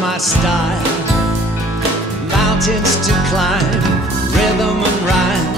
my style. Mountains to climb, rhythm and rhyme.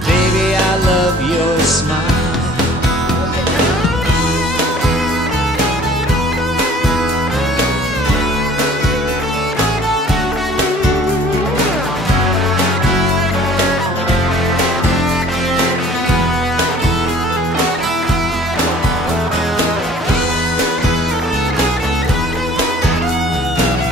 Baby, I love your smile.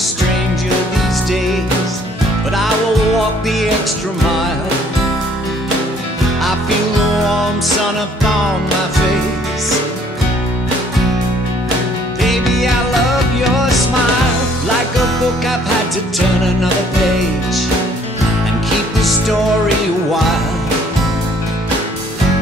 Stranger these days, but I will walk the extra mile. I feel the warm sun upon my face. Baby, I love your smile. Like a book, I've had to turn another page and keep the story wild.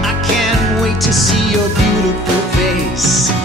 I can't wait to see your beautiful face.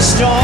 storm.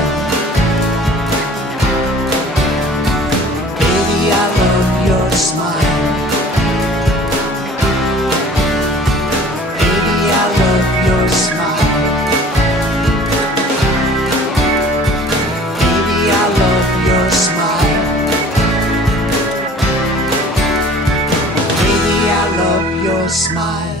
your smile.